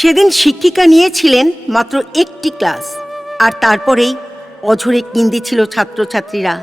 সেদিন শিক্ষিকা নিয়েছিলেন মাত্র একটি ক্লাস, আর তারপরেই অঝরে কেঁদেছিল ছাত্রছাত্রীরা।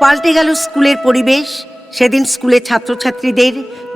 পাল্টে গেল স্কুলের পরিবেশ। সেদিন স্কুলে ছাত্রছাত্রীদের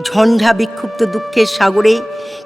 ঝঞ্ঝা বিক্ষুব্ধ দুঃখের সাগরে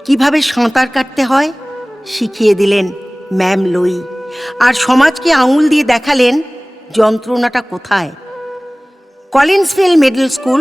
কীভাবে সাঁতার কাটতে হয় শিখিয়ে দিলেন ম্যাম লই। আর সমাজকে আঙুল দিয়ে দেখালেন যন্ত্রণাটা কোথায়। কলিন্সফিল মিডল স্কুল,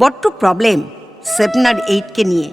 বড্ড প্রবলেম, সেভেন আর এইটকে নিয়ে।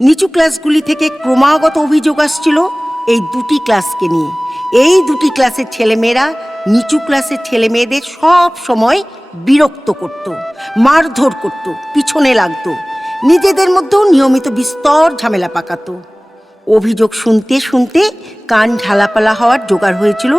নিচু ক্লাসগুলি থেকে ক্রমাগত অভিযোগ আসছিল এই দুটি ক্লাসকে নিয়ে। এই দুটি ক্লাসের ছেলেমেয়েরা নিচু ক্লাসের ছেলেমেয়েদের সব সময় বিরক্ত করত, মারধর করত, পিছনে লাগতো, নিজেদের মধ্যেও নিয়মিত বিস্তর ঝামেলা পাকাতো। অভিযোগ শুনতে শুনতে কান ঝালাপালা হওয়ার জোগাড় হয়েছিল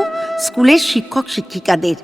স্কুলের শিক্ষক শিক্ষিকাদের।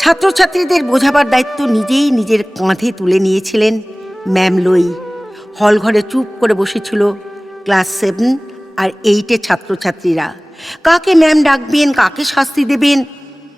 ছাত্রছাত্রীদের বোঝাবার দায়িত্ব নিজেই নিজের কাঁধে তুলে নিয়েছিলেন ম্যাম লই হল ঘরে চুপ করে বসেছিল ক্লাস সেভেন আর এইটের ছাত্রছাত্রীরা। কাকে ম্যাম ডাকবেন, কাকে শাস্তি দেবেন,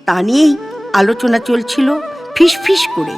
তা নিয়েই আলোচনা চলছিল ফিস করে।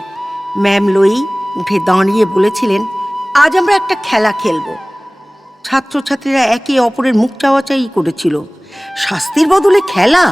ম্যাম লই উঠে দাঁড়িয়ে বলেছিলেন, আজ আমরা একটা খেলা খেলব। ছাত্রছাত্রীরা একে অপরের মুখ চাওয়াচাই করেছিল। শাস্তির বদলে খেলা?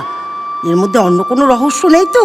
এর মধ্যে অন্য কোনো রহস্য নেই তো?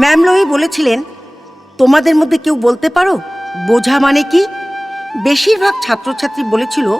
ম্যাম লোই বলেছিলেন, তোমাদের মধ্যে কেউ বলতে পারো? বোঝা মানে কি? বেশিরভাগ ছাত্রছাত্রী বলেছিল,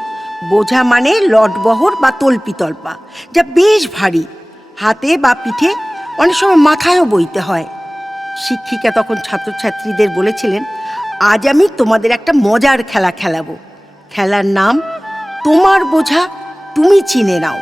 বোঝা মানে লটবহর বা তল্পিতল্পা, যা বেশ ভারী। হাতে বা পিঠে অনেক সময় মাথায়ও বইতে হয়। শিক্ষিকা তখন ছাত্রছাত্রীদের বলেছিলেন, আজ আমি তোমাদের একটা মজার খেলা খেলাবো। খেলার নাম, তোমার বোঝা তুমি চিনে নাও।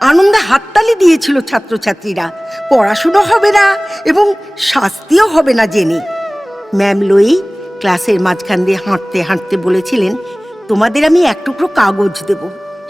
আনন্দে হাততালি দিয়েছিল ছাত্রছাত্রীরা, পড়াশুনো হবে না এবং শাস্তিও হবে না জেনে। ম্যাম লই ক্লাসের মাঝখান দিয়ে হাঁটতে হাঁটতে বলেছিলেন, তোমাদের আমি এক টুকরো কাগজ দেব।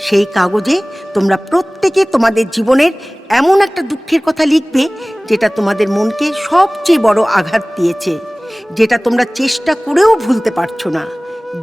সেই কাগজে তোমরা প্রত্যেকে তোমাদের জীবনের এমন একটা দুঃখের কথা লিখবে, যেটা তোমাদের মনকে সবচেয়ে বড় আঘাত দিয়েছে, যেটা তোমরা চেষ্টা করেও ভুলতে পারছ না।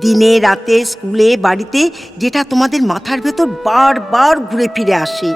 দিনে, রাতে, স্কুলে, বাড়িতে যেটা তোমাদের মাথার ভেতর বারবার ঘুরে ফিরে আসে।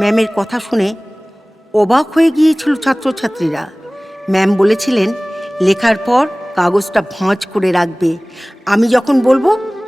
ম্যামের কথা শুনে অবাক হয়ে গিয়েছিল ছাত্রছাত্রীরা। ম্যাম বলেছিলেন, লেখার পর কাগজটা ভাঁজ করে রাখবে। আমি যখন বলব,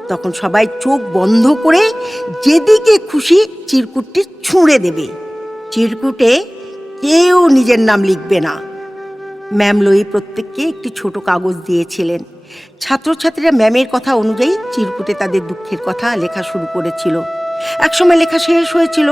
তখন সবাই চোখ বন্ধ করে যেদিকে খুশি চিরকুটটি ছুঁড়ে দেবে। চিরকুটে কেউ নিজের নাম লিখবে না। ম্যাম লই প্রত্যেককে একটি ছোট কাগজ দিয়েছিলেন। ছাত্রছাত্রীরা ম্যামের কথা অনুযায়ী চিরকুটে তাদের দুঃখের কথা লেখা শুরু করেছিল। একসময় লেখা শেষ হয়েছিল।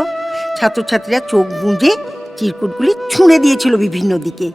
ছাত্রছাত্রীরা চোখ বুঁজে চিরকুটগুলি ছুঁড়ে দিয়েছিল বিভিন্ন দিকে।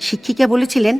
শিক্ষিকা বলেছিলেন,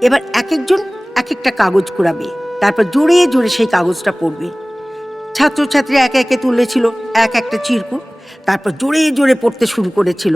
এবার এক একজন এক একটা কাগজ কুড়াবে। তারপর জোরে জোরে সেই কাগজটা পড়বে। ছাত্রছাত্রী একে একে তুলেছিল এক একটা চিরকুট, তারপর জোরে জোরে পড়তে শুরু করেছিল।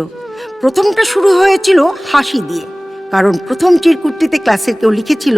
প্রথমটা শুরু হয়েছিল হাসি দিয়ে, কারণ প্রথম চিরকুটটিতে ক্লাসের কেউ লিখেছিল,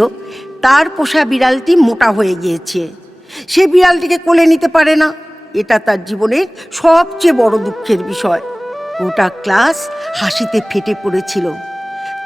তার পোষা বিড়ালটি মোটা হয়ে গিয়েছে। সে বিড়ালটিকে কোলে নিতে পারে না। এটা তার জীবনের সবচেয়ে বড় দুঃখের বিষয়। গোটা ক্লাস হাসিতে ফেটে পড়েছিল।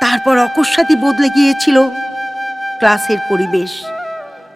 তারপর অকস্মাতি বদলে গিয়েছিল। ক্লাসের পরিবেশ।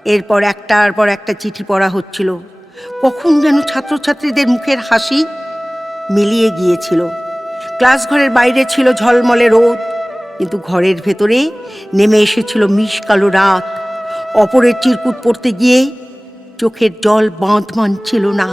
এরপর একটার পর একটা চিঠি পড়া হচ্ছিল। কখন যেন ছাত্রছাত্রীদের মুখের হাসি মিলিয়ে গিয়েছিল। ক্লাস ঘরের বাইরে ছিল ঝলমলে রোদ, কিন্তু ঘরের ভেতরে নেমে এসেছিল মিশ কালো রাত। অপরের চিরকুট পড়তে গিয়ে চোখের জল বাঁধ মানছিল না।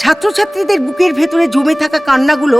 ছাত্রছাত্রীদের বুকের ভেতরে জমে থাকা কান্নাগুলো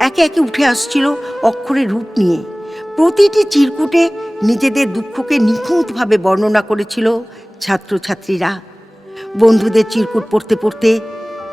একে একে উঠে আসছিল অক্ষরের রূপ নিয়ে। প্রতিটি চিরকুটে নিজেদের দুঃখকে নিখুঁতভাবে বর্ণনা করেছিল ছাত্রছাত্রীরা। বন্ধুদের চিরকুট পড়তে পড়তে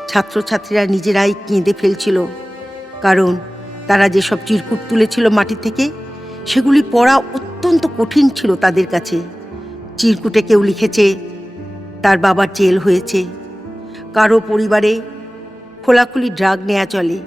ছাত্রছাত্রীরা নিজেরাই কেঁদে ফেলছিল। কারণ তারা যেসব চিরকুট তুলেছিল মাটি থেকে, সেগুলি পড়া অত্যন্ত কঠিন ছিল তাদের কাছে। চিরকুটে কেউ লিখেছে, তার বাবার জেল হয়েছে। কারও পরিবারে খোলাখুলি ড্রাগ নেওয়া চলে।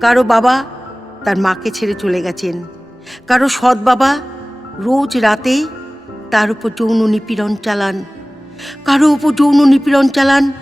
কারও বাবা তার মাকে ছেড়ে চলে গেছেন। কারও সৎ বাবা রোজ রাতে তার উপর যৌন নিপীড়ন চালান। কারও উপর যৌন নিপীড়ন চালান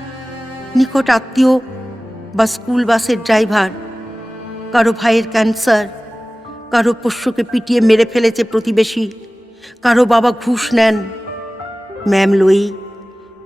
নিকট আত্মীয় বা স্কুল বাসের ড্রাইভার। কারও ভাইয়ের ক্যান্সার, কারও পোষ্যকে পিটিয়ে মেরে ফেলেছে প্রতিবেশী, কারও বাবা ঘুষ নেন। ম্যাম লই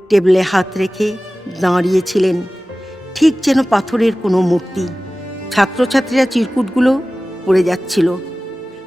টেবিলে হাত রেখে দাঁড়িয়েছিলেন। ঠিক যেন পাথরের কোনো মূর্তি। ছাত্রছাত্রীরা চিরকুটগুলো পড়ে যাচ্ছিল।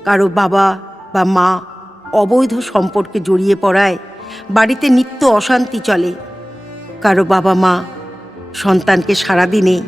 কারও বাবা বা মা অবৈধ সম্পর্কে জড়িয়ে পড়ায়, বাড়িতে নিত্য অশান্তি চলে। কারও বাবা মা সন্তানকে সারাদিনে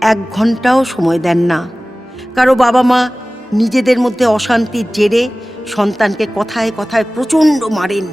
এক ঘন্টাও সময় দেন না। কারও বাবা মা নিজেদের মধ্যে অশান্তির জেরে সন্তানকে কথায় কথায় প্রচণ্ড মারেন।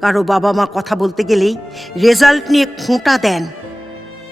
কারও বাবা মা কথা বলতে গেলেই রেজাল্ট নিয়ে খোঁটা দেন।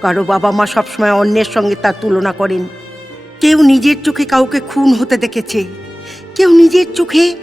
কারও বাবা মা সবসময় অন্যের সঙ্গে তার তুলনা করেন। কেউ নিজের চোখে কাউকে খুন হতে দেখেছে। কেউ নিজের চোখে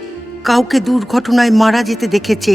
কাউকে দুর্ঘটনায় মারা যেতে দেখেছে।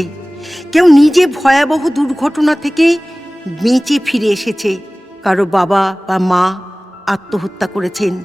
কেউ নিজে ভয়াবহ দুর্ঘটনা থেকে বেঁচে ফিরে এসেছে। কারও বাবা বা মা আত্মহত্যা করেছেন।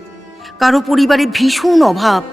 কারও পরিবারে ভীষণ অভাব।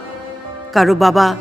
কারও বাবা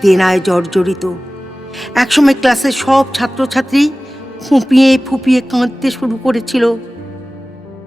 দেনায় জর্জরিত। একসময় ক্লাসের সব ছাত্রছাত্রী ফুঁপিয়ে ফুঁপিয়ে কাঁদতে শুরু করেছিল।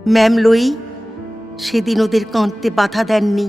ম্যাম লই সেদিন ওদের কাঁদতে বাধা দেননি।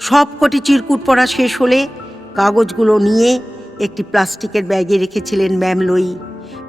সব কটি চিরকুট পড়া শেষ হলে কাগজগুলো নিয়ে একটি প্লাস্টিকের ব্যাগে রেখেছিলেন ম্যাম লই।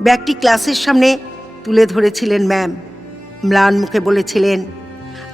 ব্যাগটি ক্লাসের সামনে তুলে ধরেছিলেন ম্যাম। ম্লান মুখে বলেছিলেন,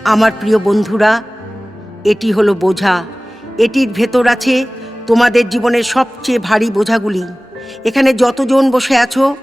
আমার প্রিয় বন্ধুরা, এটি হলো বোঝা। এটির ভেতর আছে তোমাদের জীবনের সবচেয়ে ভারী বোঝাগুলি। এখানে যতজন বসে আছো,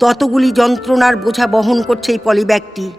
ততগুলি যন্ত্রণার বোঝা বহন করছে এই পলিব্যাগটি।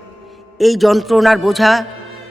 এই যন্ত্রণার বোঝা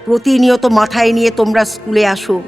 প্রতিনিয়ত মাথায় নিয়ে তোমরা স্কুলে আসো।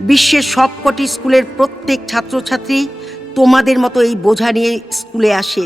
বিশ্বের সবকটি স্কুলের প্রত্যেক ছাত্রছাত্রী তোমাদের মতো এই বোঝা নিয়ে স্কুলে আসে।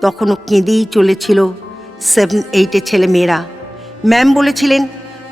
তখনও কেঁদেই চলেছিল সেভেন এইটে ছেলে মেয়েরা ম্যাম বলেছিলেন,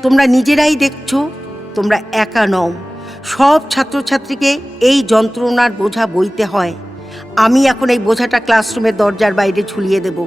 তোমরা নিজেরাই দেখছ, তোমরা একা নও। সব ছাত্রছাত্রীকে এই যন্ত্রণার বোঝা বইতে হয়। আমি এখন এই বোঝাটা ক্লাসরুমের দরজার বাইরে ঝুলিয়ে দেব।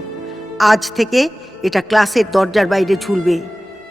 আজ থেকে এটা ক্লাসের দরজার বাইরে ঝুলবে।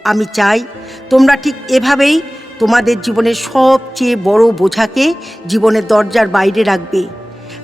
আমি চাই তোমরা ঠিক এভাবেই তোমাদের জীবনের সবচেয়ে বড় বোঝাকে জীবনের দরজার বাইরে রাখবে।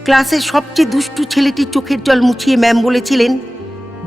ক্লাসের সবচেয়ে দুষ্টু ছেলেটির চোখের জল মুছিয়ে ম্যাম বলেছিলেন,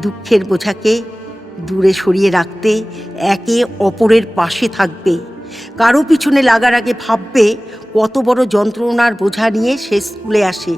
দুঃখের বোঝাকে দূরে সরিয়ে রাখতে একে অপরের পাশে থাকবে। কারও পিছনে লাগার আগে ভাববে কত বড় যন্ত্রণার বোঝা নিয়ে সে স্কুলে আসে।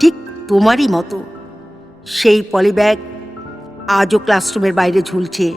ঠিক তোমারই মতো। সেই পলিব্যাগ আজও ক্লাসরুমের বাইরে ঝুলছে।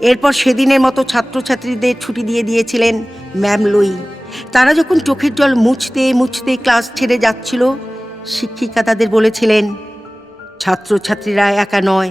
এরপর সেদিনের মতো ছাত্রছাত্রীদের ছুটি দিয়ে দিয়েছিলেন ম্যাম লই, তারা যখন চোখের জল মুছতে মুছতে ক্লাস ছেড়ে যাচ্ছিল, শিক্ষিকা তাদের বলেছিলেন, ছাত্রছাত্রীরা একা নয়,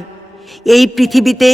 এই পৃথিবীতে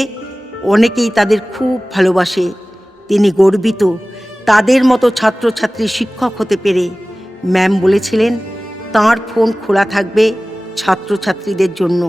অনেকেই তাদের খুব ভালোবাসে। তিনি গর্বিত, তাদের মতো ছাত্রছাত্রী শিক্ষক হতে পেরে। ম্যাম বলেছিলেন, তাঁর ফোন খোলা থাকবে ছাত্রছাত্রীদের জন্য।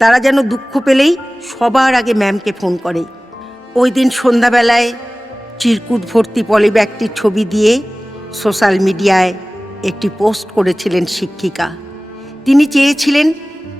তারা যেন দুঃখ পেলেই সবার আগে ম্যামকে ফোন করে। ওই দিন সন্ধ্যাবেলায় চিরকুট ভর্তি পলিব্যাগটির ছবি দিয়ে সোশ্যাল মিডিয়ায় একটি পোস্ট করেছিলেন শিক্ষিকা। তিনি চেয়েছিলেন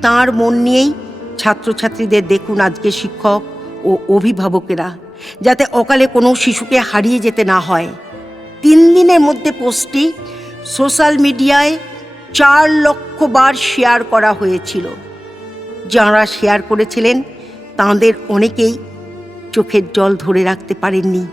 তার মন নিয়েই ছাত্রছাত্রীদের দেখুন আজকে শিক্ষক ও অভিভাবকেরা, যাতে অকালে কোনো শিশুকে হারিয়ে যেতে না হয়। তিন দিনের মধ্যে পোস্টটি সোশ্যাল মিডিয়ায় চার লক্ষ বার শেয়ার করা হয়েছিল। যাঁরা শেয়ার করেছিলেন, তাঁদের অনেকেই চোখের জল ধরে রাখতে পারেননি।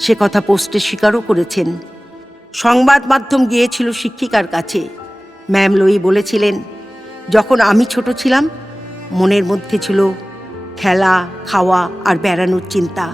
সে কথা পোস্টে স্বীকারও করেছেন। সংবাদ মাধ্যম গিয়েছিল শিক্ষিকার কাছে। ম্যাম লই বলেছিলেন, যখন আমি ছোট ছিলাম, মনের মধ্যে ছিল খেলা, খাওয়া আর বেড়ানোর চিন্তা।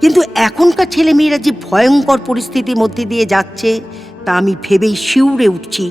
কিন্তু এখনকার ছেলেমেয়েরা যে ভয়ঙ্কর পরিস্থিতির মধ্যে দিয়ে যাচ্ছে, তা আমি ভেবেই শিউরে উঠছি।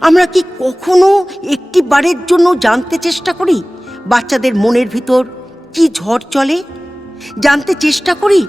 আমরা কি কখনো একটি বারের জন্য জানতে চেষ্টা করি বাচ্চাদের মনের ভিতর কি ঝড় চলে? জানতে চেষ্টা করি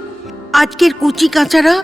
আজকের কচি কাঁচারা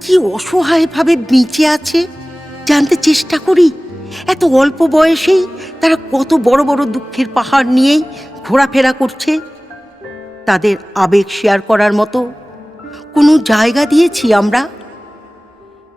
কি অসহায়ভাবে বেঁচে আছে? জানতে চেষ্টা করি। এত অল্প বয়সেই তারা কত বড় বড় দুঃখের পাহাড় নিয়েই ঘোরাফেরা করছে। তাদের আবেগ শেয়ার করার মতো কোনো জায়গা দিয়েছি আমরা?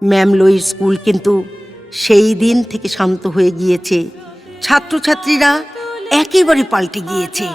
ম্যাম স্কুল কিন্তু সেই দিন থেকে শান্ত হয়ে গিয়েছে। ছাত্রছাত্রীরা একেবারে পাল্টে গিয়েছে।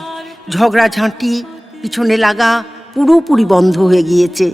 ঝগড়াঝাঁটি, পিছনে লাগা পুরোপুরি বন্ধ হয়ে গিয়েছে।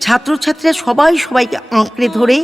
ছাত্রছাত্রীরা সবাই সবাইকে আঁকড়ে ধরে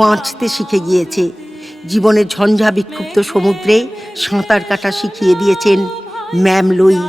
বাঁচতে শিখে গিয়েছে। জীবনের ঝঞ্ঝা বিক্ষুব্ধ সমুদ্রে সাঁতার কাটা শিখিয়ে দিয়েছেন ম্যাম লই।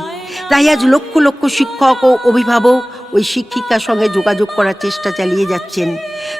তাই আজ লক্ষ লক্ষ শিক্ষক ও অভিভাবক ওই শিক্ষিকার সঙ্গে যোগাযোগ করার চেষ্টা চালিয়ে যাচ্ছেন।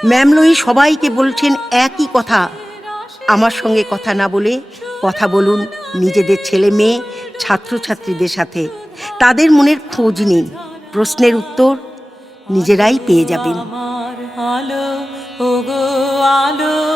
ম্যাম লই সবাইকে বলছেন একই কথা। আমার সঙ্গে কথা না বলে কথা বলুন নিজেদের ছেলে মেয়ে, ছাত্রছাত্রীদের সাথে। তাদের মনের খোঁজ নিন। প্রশ্নের উত্তর নিজেরাই পেয়ে যাবেন। আলো গো আলো।